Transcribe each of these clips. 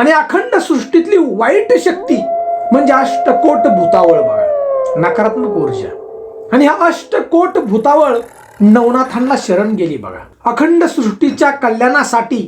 आणि अखंड सृष्टीतली वाईट शक्ती म्हणजे अष्टकोट भूतावळ बघा नकारात्मक ऊर्जा. आणि हा अष्टकोट भूतावळ नवनाथांना शरण गेली बघा अखंड सृष्टीच्या कल्याणासाठी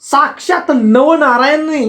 साक्षात नवनारायणने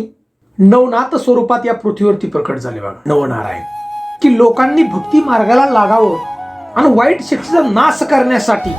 नवनाथ स्वरूपात या पृथ्वीवरती प्रकट झाले बघा नवनारायण. की लोकांनी भक्ती मार्गाला लागावं आणि वाईट शक्तीचा नाश करण्यासाठी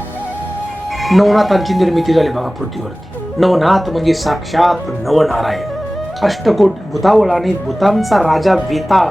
नवनाथांची निर्मिती झाली बघा पृथ्वीवरती. नवनाथ म्हणजे साक्षात नवनारायण. अष्टकोट भूतावळ आणि भूतांचा राजा वेताळ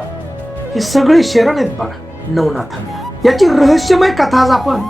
हे सगळे शरण आहेत बघा नवनाथांना. याची रहस्यमय कथा आज आपण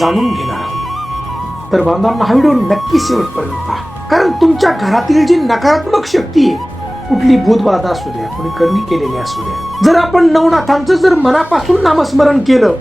जाणून घेणार आहोत. तर बांधवांना हा व्हिडिओ नक्की शेवटपर्यंत पहा. कारण तुमच्या घरातील जी नकारात्मक शक्ती आहे कुठली भूतबाधा असू द्या कुणी करणी केलेली असू द्या जर आपण नवनाथांचं जर मनापासून नामस्मरण केलं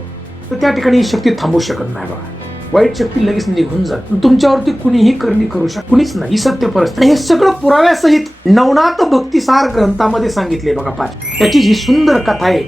तर त्या ठिकाणी ही शक्ती थांबू शकत नाही बघा. वाईट शक्ती लगेच निघून जात. तुमच्यावरती कुणीही करणी करू शकत कुणीच नाही. सत्य परिस्थिती. हे सगळं पुराव्यासहित नवनाथ भक्तिसार ग्रंथामध्ये सांगितले बघा पाच. त्याची जी सुंदर कथा आहे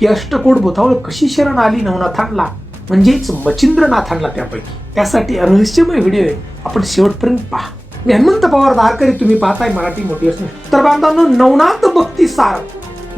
की अष्टकोट भूतावळ कशी शरण आली नवनाथांना? म्हणजेच मचिंद्रनाथांना त्यापैकी. त्यासाठी रहस्यमय व्हिडिओ आहे. आपण शेवटपर्यंत पहा. मी हनुमंत पवार दारकरी तुम्ही पाहताय मराठी मोटिवेशन तर बांधवांनो नवनाथ भक्तिसार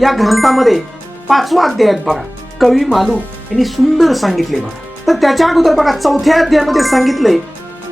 या ग्रंथामध्ये पाचवा अध्याय बघा. कवी मालू यांनी सुंदर सांगितले बघा. तर त्याच्या अगोदर बघा चौथ्या अध्यायामध्ये सांगितलंय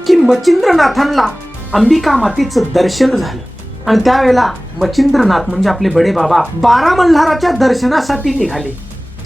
की मचिंद्रनाथांना अंबिका मातेचं दर्शन झालं. आणि त्यावेळेला मचिंद्रनाथ म्हणजे आपले बडे बाबा बारा मल्हाराच्या दर्शनासाठी निघाले.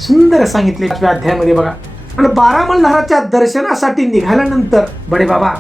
सुंदर सांगितले अध्यायामध्ये बघा. आणि बारा मल्हाराच्या दर्शनासाठी निघाल्यानंतर बडे बाबा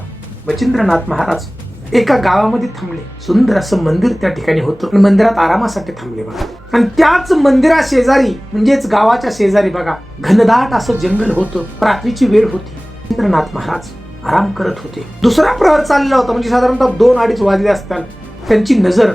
मचिंद्रनाथ महाराज एका गावामध्ये थांबले. सुंदर असं मंदिर त्या ठिकाणी होतं. आणि मंदिरात आरामासाठी थांबले बघा. आणि त्याच मंदिरा शेजारी म्हणजेच गावाच्या शेजारी बघा घनदाट असं जंगल होतं. रात्रीची वेळ होती. मचिंद्रनाथ महाराज आराम करत होते. दुसरा प्रहर चाललेला होता. म्हणजे साधारणतः दोन अडीच वाजले असतात. त्यांची नजर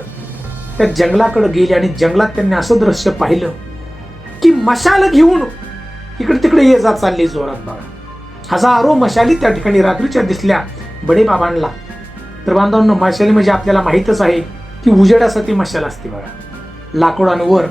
त्या जंगलाकडे गेली आणि जंगलात त्यांनी असं दृश्य पाहिलं की मशाल घेऊन इकडे तिकडे ये जा चालली जोरात बघा. हजारो मशाली त्या ठिकाणी रात्रीच्या दिसल्या बडे बाबांना. तर बांधवांनो मशाली म्हणजे आपल्याला माहीतच आहे की उजेडासाठी मशाल असते बघा. लाकूडांवर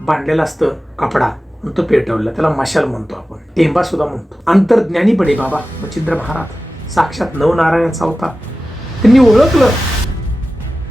बांधलेलं असतं कपडा तो पेटवला. त्याला मशाल म्हणतो आपण. टेंबा सुद्धा म्हणतो. अंतर्ज्ञानी पडे बाबा मच्छिंद्र महाराज. साक्षात नवनारायणाचा होता. त्यांनी ओळखलं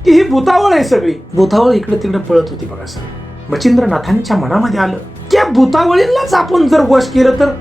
की ही भूतावळ आहे सगळी. भूतावळ इकडे तिकडे पळत होती बघा सर. मच्छिंद्रनाथांच्या मनामध्ये आलं की भूतावळींनाच आपण जर वश केलं तर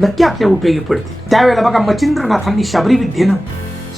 नक्की आपल्या उपयोगी पडतील. त्यावेळेला बघा मच्छिंद्रनाथांनी शाबरी विद्येनं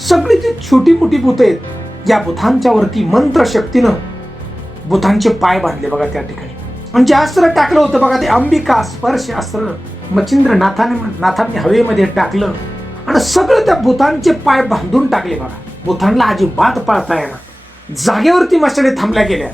सगळी जी छोटी मोठी भूत आहेत या बुथांच्या वरती मंत्र शक्तीनं पाय बांधले बघा त्या ठिकाणी. आणि जे अस्त्र टाकलं होतं बघा ते अंबिका स्पर्श अस्त्र मच्छिंद्र नाथाने नाथांनी हवेमध्ये टाकलं आणि सगळं त्या बुथांचे पाय बांधून टाकले बघा. बुथांना अजिबात पाळता येणार जागेवरती मशाने थांबल्या गेल्या.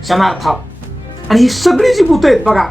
क्षणार्थाप आणि ही सगळी जी भूत आहेत बघा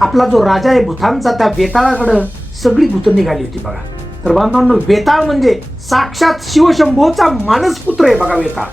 आपला जो राजा आहे भूतांचा त्या वेताळाकडं सगळी भूत निघाली होती बघा. तर बांधवांनो वेताळ म्हणजे साक्षात शिवशंभोचा मानसपुत्र आहे बघा वेताळ.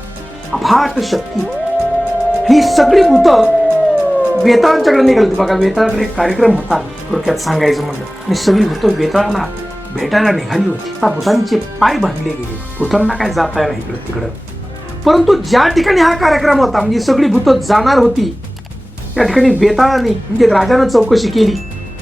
अफाट शक्ती. ही सगळी भूत वेताळांच्याकडे निघाली होती. बघा वेताळाकडे एक कार्यक्रम होता थोडक्यात सांगायचं म्हणलं. आणि सगळी भूत वेताळाला भेटायला निघाली होती. आता भूतांचे पाय बांधले गेले. भूतांना काय जाता येणार इकडं तिकडं? परंतु ज्या ठिकाणी हा कार्यक्रम होता म्हणजे सगळी भूत जाणार होती त्या ठिकाणी वेताळाने म्हणजे राजानं चौकशी केली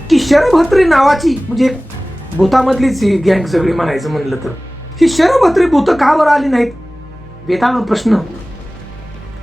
की शरभत्री नावाची म्हणजे एक भूतामधलीच ही गँग सगळी म्हणायचं म्हणलं तर. ही शरभत्री भूत का बरं आली नाहीत? वेताळ प्रश्न.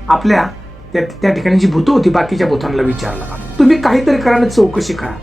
आपल्या त्या त्या ठिकाणी जी भूत होती बाकीच्या भूतांना विचारला. तुम्ही काहीतरी करा चौकशी करा.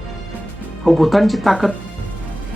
हो भूतांची ताकद.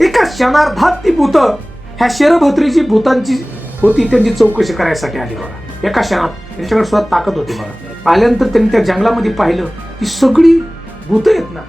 एका क्षणार्धात ती भूत ह्या शरभत्रीची भूतांची होती त्यांची चौकशी करायसाठी आली बघा. एका क्षणात. त्यांच्याकडे सुद्धा ताकद होती बघा. आल्यानंतर त्यांनी त्या जंगलामध्ये पाहिलं की सगळी भूत आहेत ना.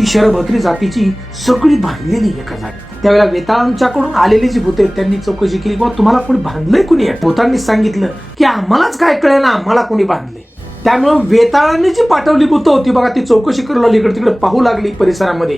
ही शरभत्री जातीची सगळी बांधलेली एका जागी. त्यावेळेला वेताळांच्याकडून आलेली जी भूत आहेत त्यांनी चौकशी केली किंवा तुम्हाला कोणी बांधलंय कोणी? आहे भूतांनी सांगितलं की आम्हालाच काय कळे ना आम्हाला कोणी बांधले त्यामुळे वेताळांनी जी पाठवली भूत होती बघा ती चौकशी करू लागली इकडे तिकडे पाहू लागली परिसरामध्ये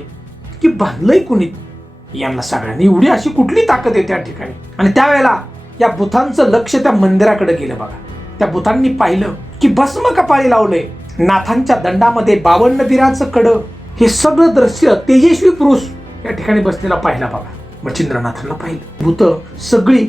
की बांधलंय कोणी? यांना सगळ्यांनी एवढी अशी कुठली ताकद आहे त्या ठिकाणी? आणि त्यावेळेला या भूतांचं लक्ष त्या मंदिराकडे गेलं बघा. त्या भूतांनी पाहिलं की भस्म कपाळी लावलंय. नाथांच्या दंडामध्ये बावन्न बिराचं कडं हे सगळं दृश्य तेजस्वी पुरुष या ठिकाणी बसलेला पाहिला बघा. मच्छिंद्रनाथांना पाहिलं. भूत सगळी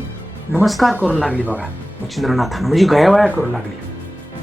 नमस्कार करू लागली बघा. मच्छिंद्रनाथांना म्हणजे गयावया करू लागली.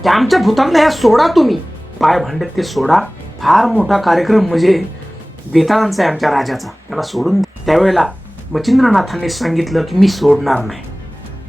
की आमच्या भूतांना ह्या सोडा तुम्ही. पाय भांड्यात ते सोडा. फार मोठा कार्यक्रम म्हणजे बेताळांचा आहे आमच्या राजाचा. त्याला सोडून त्यावेळेला मच्छिंद्रनाथांनी सांगितलं की मी सोडणार नाही.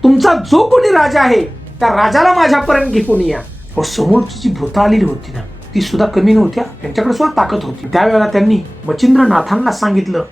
तुमचा जो कोणी राजा आहे त्या राजाला माझ्यापर्यंत घेऊन या. व समोरची जी भूतं आलेली होती ना ती सुद्धा कमी नव्हत्या. त्यांच्याकडे सुद्धा ताकद होती. त्यावेळेला त्यांनी मच्छिंद्रनाथांना सांगितलं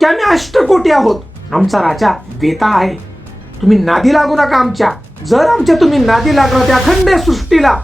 की आम्ही अष्टकोटी आहोत. आमचा राजा वेता आहे. तुम्ही नादी लागू नका आमच्या. जर आमच्या तुम्ही नादी लागला त्या अखंड सृष्टीला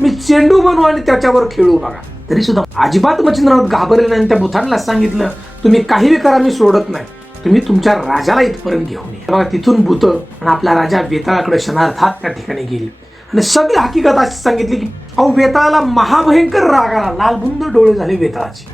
मी चेंडू बनवू आणि त्याच्यावर खेळू बघा. तरी सुद्धा अजिबात मच्छिंद्रनाथ घाबरले नाही आणि त्या बुथांना सांगितलं तुम्ही काही करा मी सोडत नाही. तुम्ही तुमच्या राजाला इथपर्यंत घेऊन या. बघा तिथून भूत आणि आपला राजा वेताळाकडे क्षणार्थात त्या ठिकाणी गेली. आणि सगळी हकीकत अशी सांगितली की अहो वेताळाला महाभयंकर राग आला. लालबुंद डोळे झाले वेताळाचे.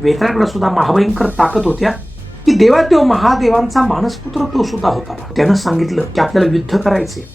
वेताळाकडे सुद्धा महाभयंकर ताकद होत्या. की देवादेव महादेवांचा मानसपुत्र तो सुद्धा होता त्यानं सांगितलं की आपल्याला युद्ध करायचे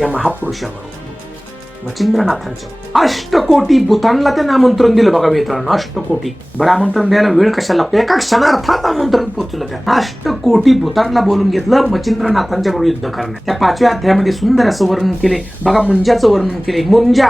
या महापुरुषाबरोबर. मचिंद्रनाथांच्या अष्टकोटी भूतांना त्यांना आमंत्रण दिलं बघा वेताळानं अष्टकोटी. बरं आमंत्रण द्यायला वेळ कशाला लागतो? एका क्षणार्थात आमंत्रण होत्या. त्या अष्टकोटी भूतांना बोलून घेतलं मच्छिंद्रनाथांच्या बरोबर युद्ध करण्यात. त्या पाचव्या अध्यायामध्ये सुंदर असं वर्णन केले. बघा मुंजाचं वर्णन केले. मुंजा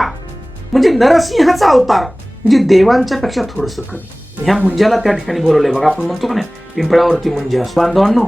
म्हणजे नरसिंहाचा अवतार म्हणजे देवांच्या पेक्षा थोडस कमी. ह्या मुंजाला त्या ठिकाणी बोलवलंय. बघा आपण म्हणतो का नाही पिंपळावरती मुंजा बांधवांनो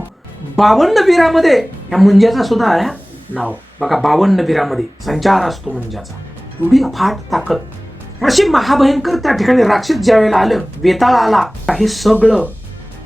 बावन्न वीरामध्ये ह्या मुंजाचा सुद्धा आहे नाव. बघा बावन्न वीरामध्ये संचार असतो मुंजाचा एवढी अफाट ताकद. अशी महाभयंकर त्या ठिकाणी राक्षस ज्या वेळेला आलं वेताळ आला हे सगळं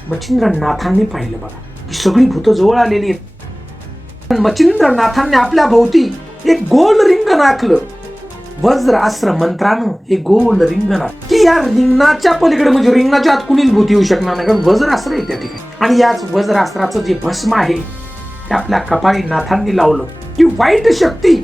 मच्छिंद्रनाथांनी पाहिलं बघा. ही सगळी भूत जवळ आलेली आहेत. मच्छिंद्रनाथांनी आपल्या भोवती एक गोल रिंग नाकलं वज्र अस्त्र मंत्रानं हे गोल रिंगणात की या रिंगणाच्या पलीकडे म्हणजे रिंगणाच्या आत कुणीच भूत येऊ शकणार नाही. कारण वज्रास्त्र आहे त्या ठिकाणी. आणि याच वज्रास्त्राचं जे भस्म आहे ते आपल्या कपाळी नाथांनी लावलं. की वाईट शक्ती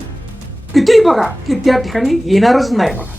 किती बघा की त्या ठिकाणी येणारच नाही बघा.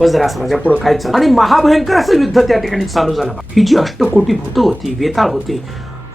वज्रास्त्राच्या पुढे काय चाललं? आणि महाभयंकर असं युद्ध त्या ठिकाणी चालू झालं. ही जी अष्टकोटी भूत होती वेताळ होती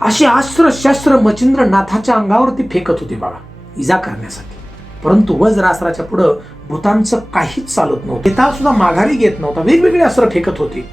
अशी अस्त्र शस्त्र मचिंद्र नाथाच्या अंगावरती फेकत होते बाळा इजा करण्यासाठी. परंतु वज्रास्त्राच्या पुढं भूतांचं काहीच चालत नव्हतं. वेताळ सुद्धा माघारी घेत नव्हता. वेगवेगळे अस्त्र फेकत होते.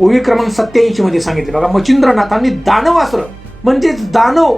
ओवी क्रमांक सत्याऐंशी मध्ये सांगितले बघा मचिंद्रनाथांनी दानव अस्त्र म्हणजेच दानव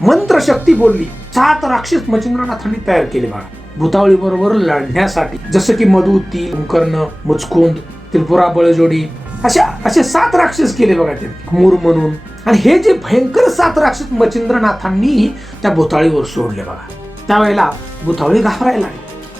मंत्र शक्ती बोलली. सात राक्षस मचिंद्रनाथांनी तयार केले बघा भूतावळी बरोबर लढण्यासाठी जसं की मधु ती कुंकर्ण मुचकुंद त्रिपुरा बळजोडी अशा असे सात राक्षस केले बघा ते मूर म्हणून. आणि हे जे भयंकर सात राक्षस मचिंद्रनाथांनी त्या भूताळीवर सोडले बघा. त्यावेळेला भूतावळी घाबरायला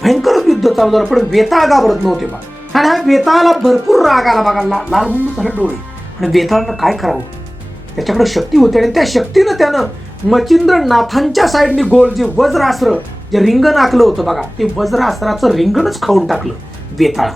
भयंकर युद्ध चालू झालं पण वेताळ घाबरत नव्हते बघा. आणि ह्या वेताळाला भरपूर राग आला बघा ला लाल म्हणून झालं डोळे. आणि वेताळानं काय करावं? त्याच्याकडे शक्ती होती आणि त्या शक्तीनं त्यानं मचिंद्रनाथांच्या साईडने गोल जे वज्रास्त्र जे रिंगण आखलं होतं बघा ते वज्रास्त्राचं रिंगणच खाऊन टाकलं वेताळा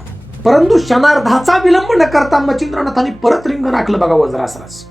परंतु क्षणार्धाचा विलंब न करता मचिंद्रनाथांनी परत रिंगण आखलं बघा वज्रासरास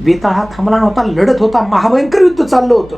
वेताळ हा थांबला नव्हता लढत होता महाभयंकर युद्ध चाललं होतं.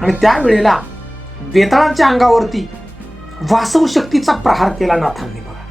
आणि त्यावेळेला वेताळांच्या अंगावरती वासव शक्तीचा प्रहार केला नाथांनी बघा.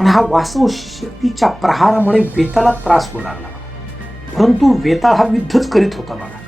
आणि हा वासव शक्तीच्या प्रहारामुळे वेताला त्रास होऊ लागला परंतु वेताळ हा युद्धच करीत होता बघा.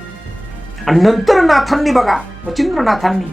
आणि नंतर नाथांनी बघा मचिंद्रनाथांनी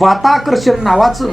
वाताकर्षण नावाचं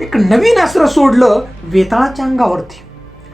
एक नवीन अस्त्र सोडलं वेताळाच्या अंगावरती.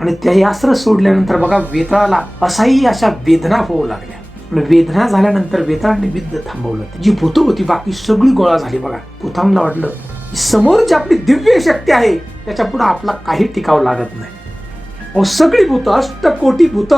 आणि ते अस्त्र सोडल्यानंतर बघा वेताळाला असाही अशा वेदना होऊ लागल्या. वेदना झाल्यानंतर वेताळाने विद्ध थांबवलं. जी भूत होती बाकी सगळी गोळा झाली बघा. भूतांना वाटलं समोर जी आपली दिव्य शक्ती आहे त्याच्या पुढे आपला काही टिकाव लागत नाही. अहो सगळी भूत अष्टकोटी भूत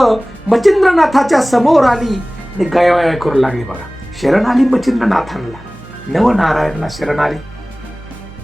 मचिंद्रनाथाच्या समोर आली आणि गयावया करू लागली बघा. शरण आली मचिंद्रनाथांना नवनारायणला शरण आली.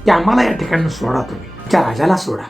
की आम्हाला या ठिकाणी सोडा तुम्ही. त्या राजाला सोडा.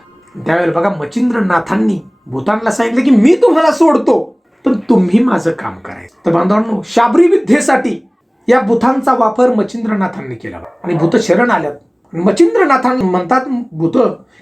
त्यावेळेला बघा मचिंद्रनाथांनी भूतानला सांगितलं की मी तुम्हाला सोडतो. पण तुम्ही माझं काम करायचं. तर बांधवांनो शाबरी विद्येसाठी या भूतांचा वापर मचिंद्रनाथांनी केला आणि भूत शरण आल्यात. मचिंद्रनाथां म्हणतात भूत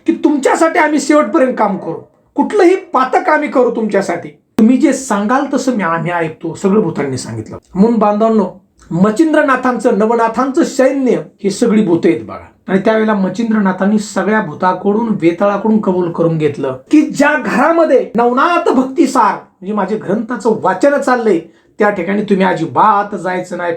की तुमच्यासाठी आम्ही शेवटपर्यंत काम करू. कुठलंही पातक आम्ही करू तुमच्यासाठी. तुम्ही जे सांगाल तसं मी आम्ही ऐकतो. सगळं भूतांनी सांगितलं. म्हणून बांधवांनो मचिंद्रनाथांचं नवनाथांचं सैन्य ही सगळी भूत आहेत बघा. आणि त्यावेळेला मचिंद्रनाथांनी सगळ्या भूताकडून वेताळाकडून कबूल करून घेतलं की ज्या घरामध्ये नवनाथ भक्तिसार म्हणजे माझे ग्रंथाचं वाचन चाललंय त्या ठिकाणी तुम्ही अजिबात जायचं नाही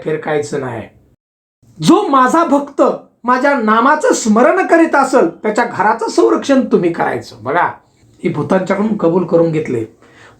फिरकायचं नाही. जो माझा भक्त माझ्या नामाचं स्मरण करीत असेल त्याच्या घराचं संरक्षण तुम्ही करायचं. बघा ही भूतांच्याकडून कबूल करून घेतले.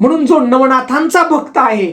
म्हणून जो नवनाथांचा भक्त आहे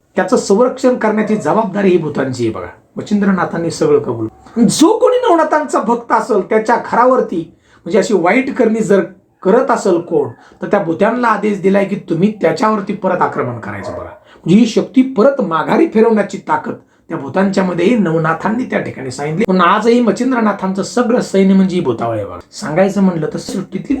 त्याचं संरक्षण करण्याची जबाबदारी ही भूतांची आहे बघा. वचिंद्रनाथांनी सगळं कबूल जो कोणी नवनाथांचा भक्त असेल त्याच्या घरावरती म्हणजे अशी वाईट करणी जर करत असेल कोण तर त्या भूत्यांना आदेश दिलाय की तुम्ही त्याच्यावरती परत आक्रमण करायचं बघा. म्हणजे ही शक्ती परत माघारी फिरवण्याची ताकद त्या भूतांच्या मध्येही नवनाथांनी त्या ठिकाणी सांगितले. पण आजही मच्छिंद्रनाथांचं सगळं सैन्य म्हणजे भूतावळे आहे बघा. सांगायचं म्हणलं तर सृष्टीतील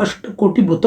अष्टकोटी भूत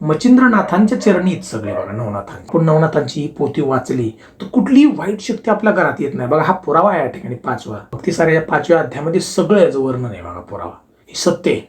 मच्छिंद्रनाथांच्या चरणीत सगळे बघा नवनाथांची. पण नवनाथांची ही पोती वाचली तर कुठलीही वाईट शक्ती आपल्या घरात येत नाही. बघा हा पुरावा आहे या ठिकाणी पाचवा. भक्ती साऱ्या या पाचव्या अध्यायामध्ये सगळं याचं वर्णन आहे बघा पुरावा. हे सत्य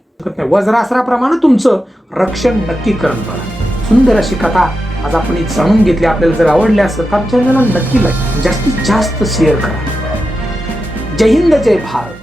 वज्रासराप्रमाणे तुमचं रक्षण नक्की करण बघा. सुंदर अशी कथा आज आपण जाणून घेतले आपल्याला जर आवडले असेल तर आमच्या नक्की लाईक जास्तीत जास्त शेअर करा. जय हिंद जय भारत.